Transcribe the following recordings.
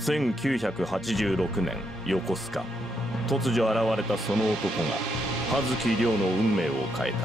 1986年横須賀。突如現れたその男が葉月亮の運命を変えた。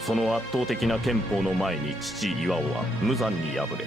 その圧倒的な憲法の前に父岩尾は無残に敗れ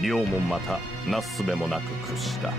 亮もまたなすすべもなく屈した。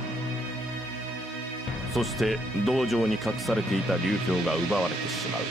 そして道場に隠されていた流氷が奪われてしまう。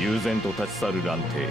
悠然と立ち去る蘭亭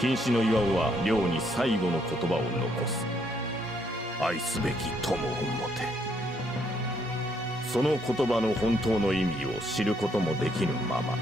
瀕死の岩尾は亮に最後の言葉を残す。愛すべき友をもて。その言葉の本当の意味を知ることもできぬまま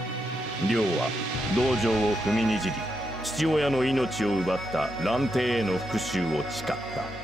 亮は道場を踏みにじり父親の命を奪った蘭亭への復讐を誓った。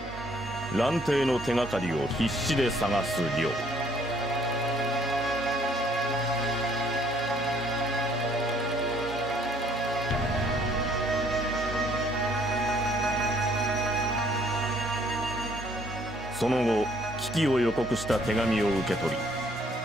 蘭亭の手がかりを必死で探す亮。その後危機を予告した手紙を受け取り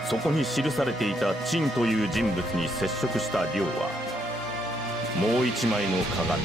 そこに記されていた陳という人物に接触した亮はもう一枚の鏡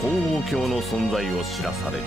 鳳凰鏡の存在を知らされる。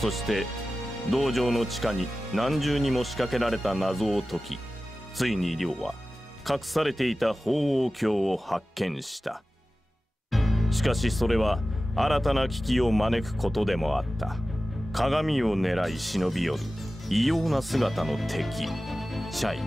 そして道場の地下に何重にも仕掛けられた謎を解きついに亮は隠されていた鳳凰鏡を発見した。しかしそれは新たな危機を招くことでもあった。鏡を狙い忍び寄る異様な姿の敵。チャイ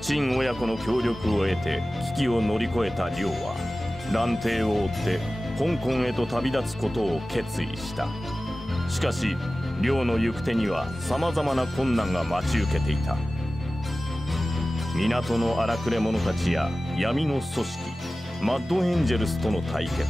陳親子の協力を得て危機を乗り越えた亮は蘭亭を追って香港へと旅立つことを決意した。しかし亮の行く手には様々な困難が待ち受けていた。港の荒くれ者たちや闇の組織マッドエンジェルスとの対決。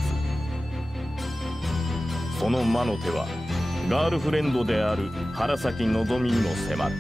その魔の手はガールフレンドである原崎のぞみにも迫る。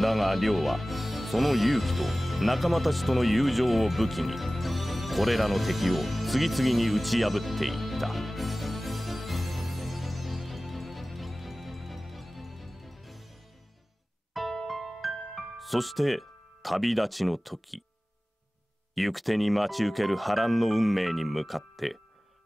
だが亮はその勇気と仲間たちとの友情を武器にこれらの敵を次々に打ち破っていった。そして旅立ちの時行く手に待ち受ける波乱の運命に向かって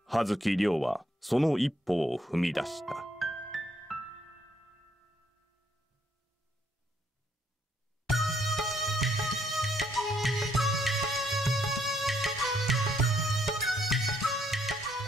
葉月亮はその一歩を踏み出した。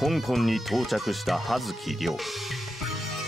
香港に到着した葉月亮。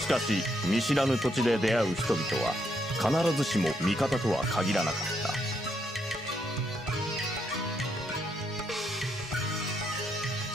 しかし見知らぬ土地で出会う人々は必ずしも味方とは限らなかった。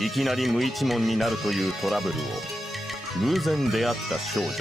いきなり無一文になるというトラブルを偶然出会った少女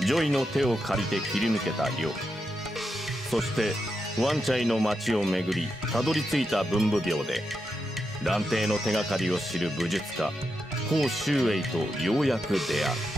ジョイの手を借りて切り抜けた亮そしてワンチャイの町を巡りたどり着いた文武廟で藍帝の手がかりを知る武術家孔秀英とようやく出会う。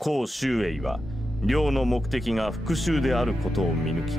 孔周英は両の目的が復讐であることを見抜き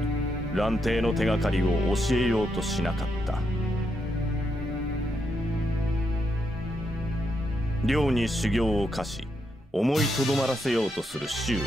蘭亭の手がかりを教えようとしなかった。寮に修行を課し思いとどまらせようとする周英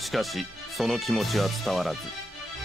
しかしその気持ちは伝わらず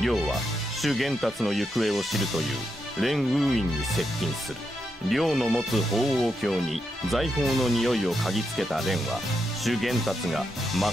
寮は主玄達の行方を知るという蓮雲院に接近する。寮の持つ鳳凰鏡に財宝の匂いを嗅ぎつけた蓮は主玄達がマッ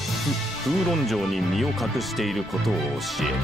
ク空論城に身を隠していることを教える。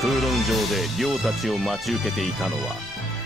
空論城で寮たちを待ち受けていたのは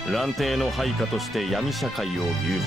蘭亭の配下として闇社会を牛耳る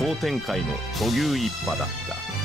後天界の都牛一派だった。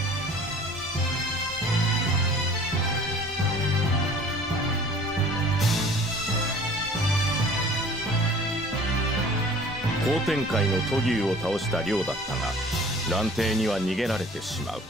後天界の都牛を倒した亮だったが蘭亭には逃げられてしまう。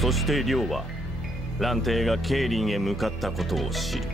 そして寮は蘭亭が桂林へ向かったことを知る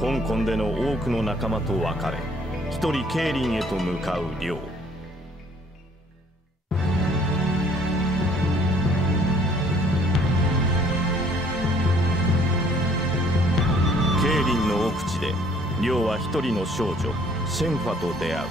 香港での多くの仲間と別れ一人桂林へと向かう亮一人の少女シェンファと出会う。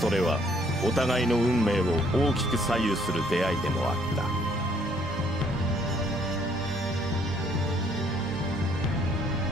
それはお互いの運命を大きく左右する出会いでもあった。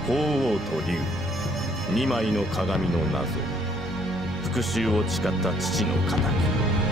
鳳凰と竜二枚の鏡の謎復讐を誓った父の敵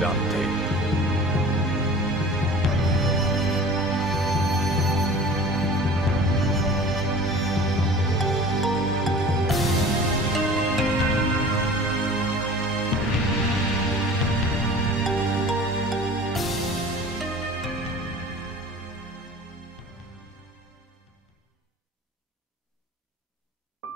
蘭亭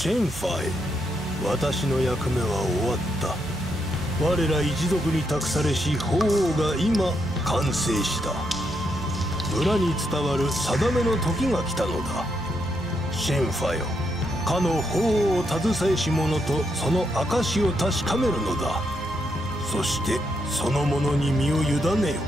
シェンファ私の役目は終わった。我ら一族に託されし鳳凰が今完成した。村に伝わる定めの時が来たのだ。シェンファよかの鳳凰を携えし者とその証を確かめるのだ。そしてその者に身を委ねよ。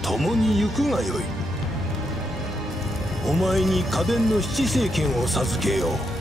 共に行くがよい。お前に家電の七聖剣を授けよう。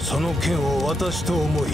その剣を私と思い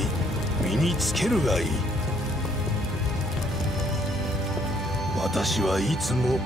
身につけるがいい。私はいつも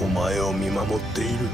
お前を見守っている。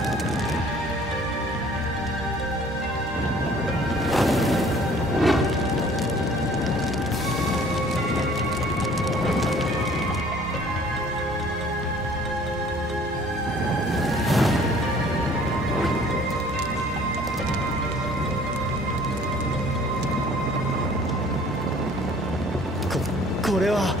れは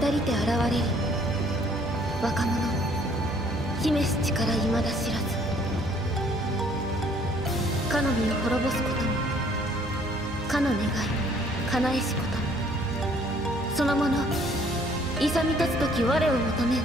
海を渡りて現れり若者姫し力未だ知らずかの身を滅ぼすこともかの願い叶えしこともそのもの勇み立つ時我を求めん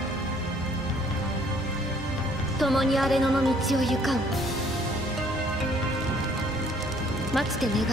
共に荒れ野の道を行かん待ちて願い。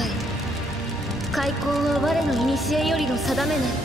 開口は我の古よりの定めない。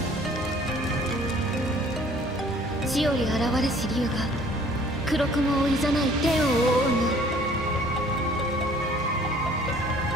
地より現れし竜が黒雲をいざない天を覆う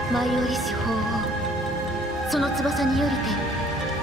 の。舞い降りし鳳凰その翼によりて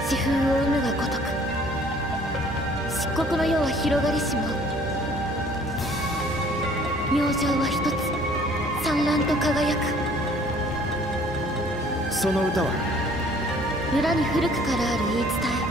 四風を生むがごとく。漆黒の世は広がりしも明星は一つ産卵と輝く。その歌は？村に古くからある言い伝え。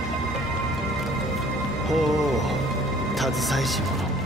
鳳凰携えし者。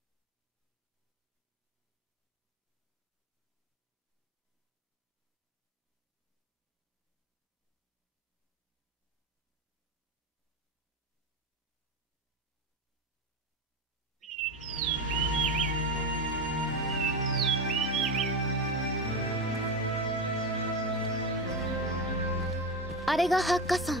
あれがハッカソン。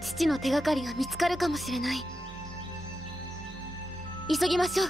父の手がかりが見つかるかもしれない。急ぎましょう。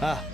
ああ。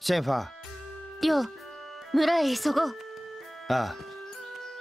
シェンファー。リョウ村へ急ごう。ああ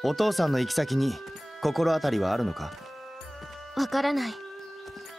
お父さんの行き先に心当たりはあるのか？わからない。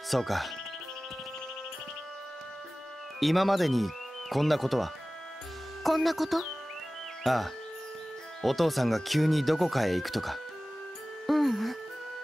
そうか。今までにこんなことは？こんなこと？ああ。お父さんが急にどこかへ行くとか。ううん。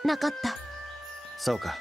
なかった。そうか。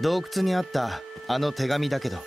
洞窟にあったあの手紙だけど。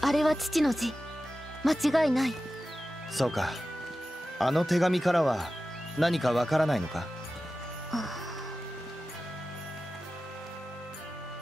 あれは父の字。間違いない。そうかあの手紙からは何かわからないのか？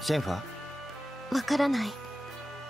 シェンファわからない。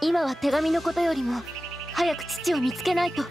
今は手紙のことよりも早く父を見つけないと。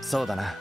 そうだな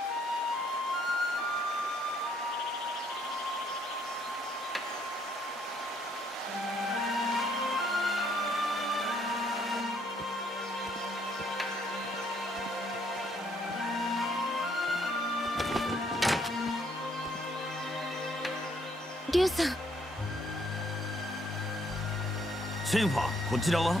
シェンファーこちらは？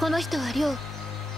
この人はリョウ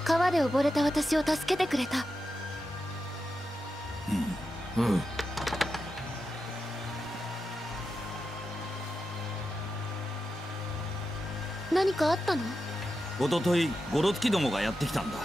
川で溺れた私を助けてくれた。うん。何かあったの？おとといゴロツキどもがやってきたんだ。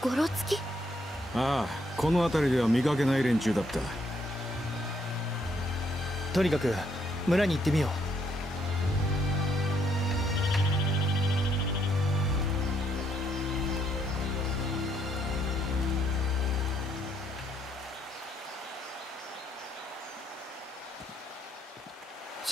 ゴロつきああこの辺りでは見かけない連中だった。とにかく村に行ってみよう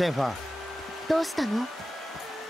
シェンファー。どうしたの？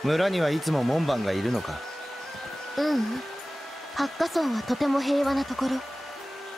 村にはいつも門番がいるのか。ううん。ハッカソンはとても平和なところ。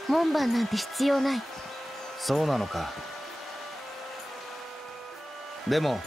門番なんて必要ない。そうなのか。でも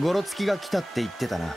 ゴロツキが来たって言ってたな。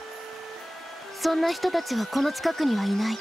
そんな人たちはこの近くにはいない。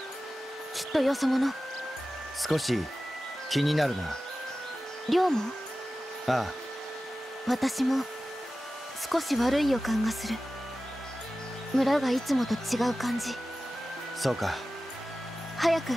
きっとよそ者。少し気になるな。リョウもあ。私も少し悪い予感がする。村がいつもと違う感じ。あそうか。早く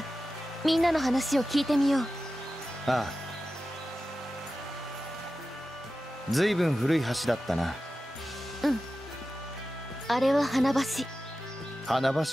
みんなの話を聞いてみよう。ああ。ずいぶん古い橋だったな。あれは花橋。花橋？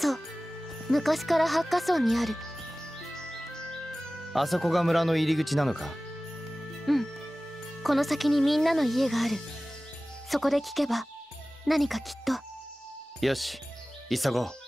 そう。昔からハッカソンにある。あそこが村の入り口なのか？うんこの先にみんなの家がある。そこで聞けば何かきっと。よし急ごう。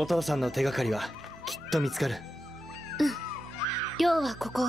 お父さんの手がかりはきっと見つかる。うん。亮はここを。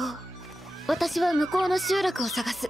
私は向こうの集落を探す。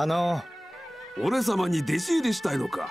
あの。俺様に弟子入りしたいのか。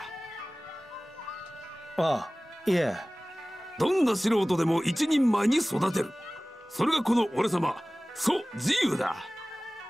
あいえ。どんな素人でも一人前に育てる。それがこの俺様そう自由だ。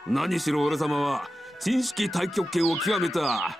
何しろ俺様は珍式太極拳を極めた。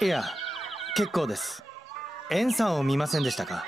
いや結構です。エンさんを見ませんでしたか？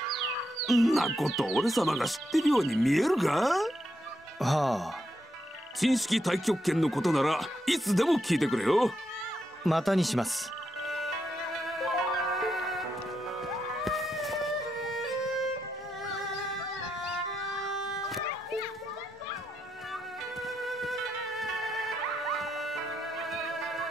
んなこと俺様が知ってるように見えるか？はあ珍式太極拳のことならいつでも聞いてくれよ。またにします。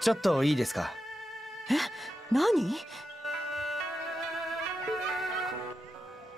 ちょっといいですか？何？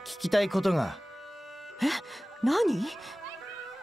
聞きたいことが何？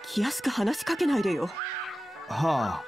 気安く話しかけないでよ。はあ。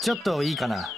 ちょっといいかな？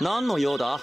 何の用だ？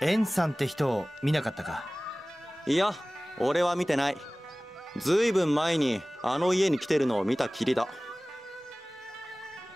エンさんって人を見なかったか？いや俺は見てない。ずいぶん前にあの家に来てるのを見たきりだ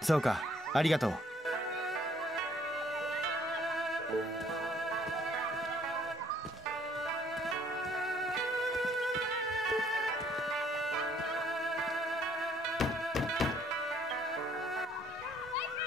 そうか。ありがとう。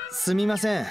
すみません。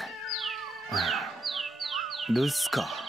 留守か。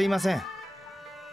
すいません。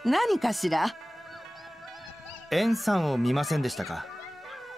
何かしら？エンさんを見ませんでしたか？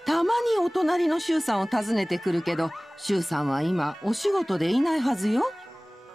たまにお隣の周さんを訪ねてくるけど周さんは今お仕事でいないはずよ。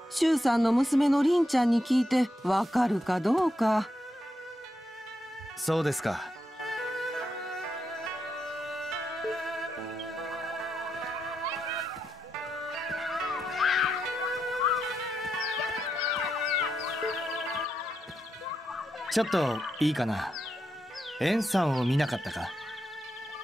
周さんの娘の凛ちゃんに聞いてわかるかどうか。そうですかちょっといいかな？エンさんを見なかったか？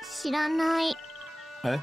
知らない。え？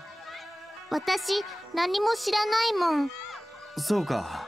私何も知らないもん。そうか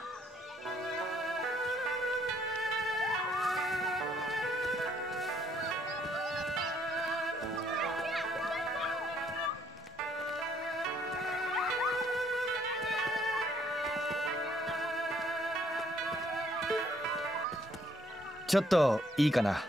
ちょっといいかな。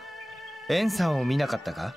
エンさんを見なかったか？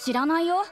知らないよ。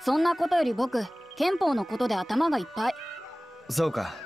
そんなことより僕憲法のことで頭がいっぱい。そうか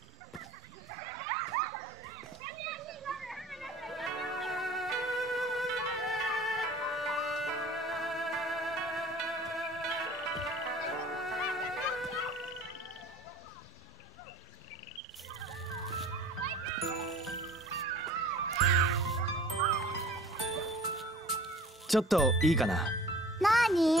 ちょっといいかな？なに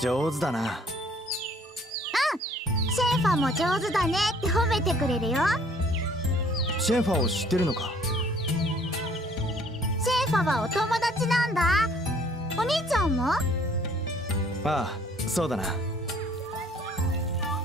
上手だな。シェーファーも上手だねって褒めてくれるよ。シェーファーを知ってるのか？シェーファーはお友達なんだ。お兄ちゃんも？ああそうだな。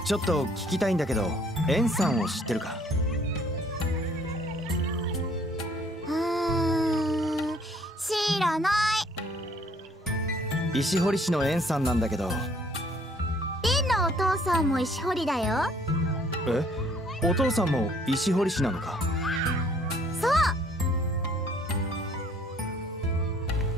ちょっと聞きたいんだけどエンさんを知ってるか？石堀市のエンさんなんだけど。リンのお父さんも石掘りだよ。え？お父さんも石堀市なのか？そう。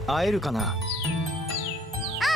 会えるかな？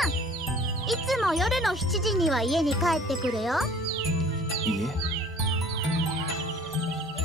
うん。いつも夜の7時には家に帰ってくるよ。家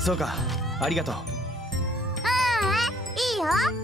そうか。ありがとう。ううんいいよ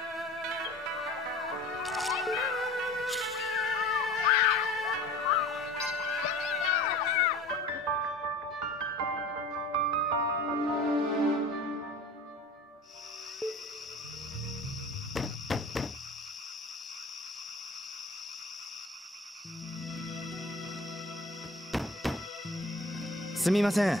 すみません。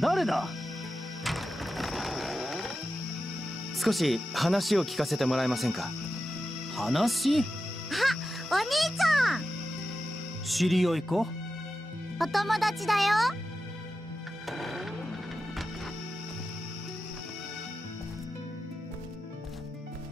誰だ？少し話を聞かせてもらえませんか？話？お兄ちゃん。知り合いか？お友達だよ。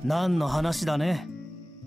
何の話だね？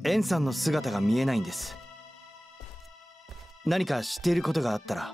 エンさんの姿が見えないんです。何か知っていることがあったら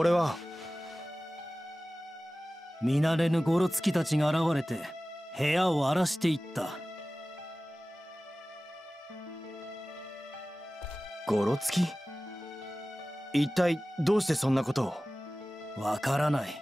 これは見慣れぬゴロツキたちが現れて部屋を荒らしていった。ゴロツキ？一体どうしてそんなことを？わからない。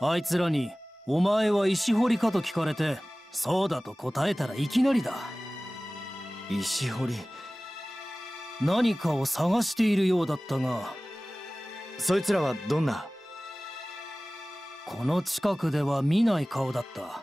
あいつらに「お前は石掘りか?」と聞かれて「そうだ」と答えたらいきなりだ。石掘り何かを探しているようだったがそいつらはどんな？この近くでは見ない顔だった。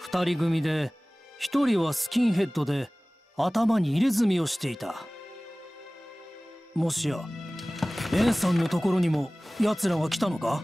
二人組で一人はスキンヘッドで頭に入れ墨をしていた。もしやエンさんのところにも奴らが来たのか？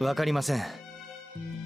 わかりません。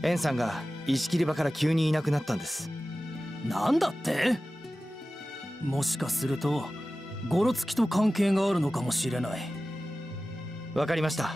エンさんが石切り場から急にいなくなったんです。なんだって？もしかするとゴロツキと関係があるのかもしれないわかりました。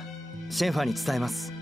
シェンファーに伝えます。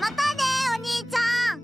またねお兄ちゃん。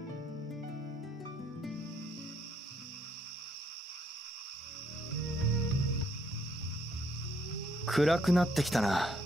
暗くなってきたな。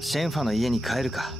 シェンファの家に帰るか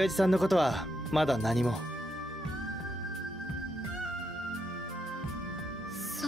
親父さんのことはまだ何も。そ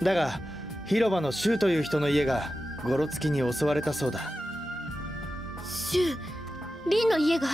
う。だが広場のシュウという人の家がゴロツキに襲われたそうだ。シュウリンの家が？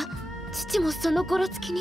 父もそのゴロつきに？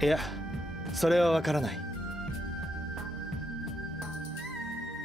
いやそれはわからない。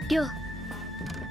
りょう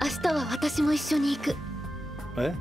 明日は私も一緒に行く。え？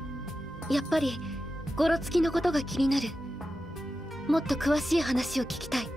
やっぱりゴロつきのことが気になる。もっと詳しい話を聞きたい。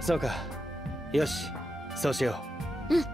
そうか。よしそうしよう。うう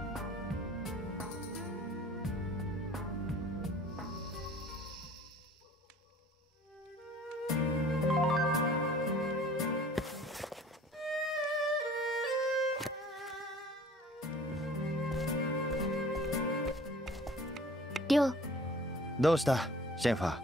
どうした？シェンファー。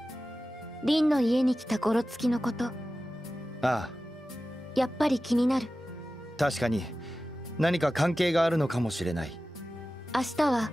リンの家に来たゴロつきのこと。ああ。やっぱり気になる。確かに。何か関係があるのかもしれない。明日は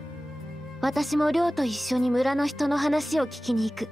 私も亮と一緒に村の人の話を聞きに行く。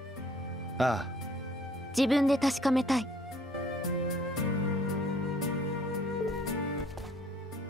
ああ。自分で確かめたい。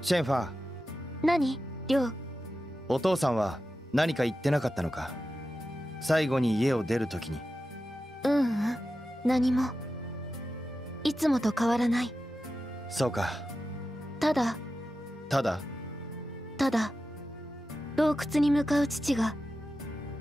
シェンファー。何？亮。お父さんは何か言ってなかったのか？最後に家を出るときに。ううんうん何も。いつもと変わらない。そうか。ただ。ただ？ただ。洞窟に向かう父が。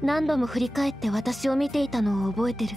何度も振り返って私を見ていたのを覚えてる。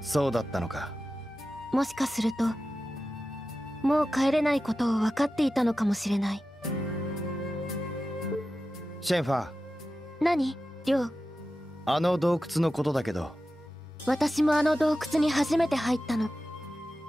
そうだったのか。もしかすると。もう帰れないことを分かっていたのかもしれない。シェンファー。何？亮あの洞窟のことだけど。私もあの洞窟に初めて入ったの。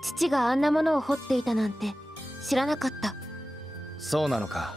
父があんなものを掘っていたなんて知らなかった。そうなのか。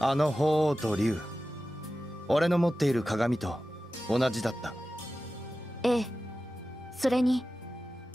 あの鳳凰と竜。俺の持っている鏡と同じだった。ええ。それに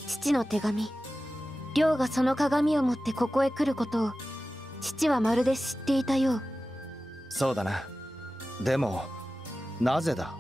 父の手紙。亮がその鏡を持ってここへ来ることを父はまるで知っていたよう。そうだな。でもなぜだ？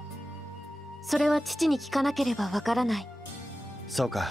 それは父に聞かなければわからない。そうか。